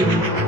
you.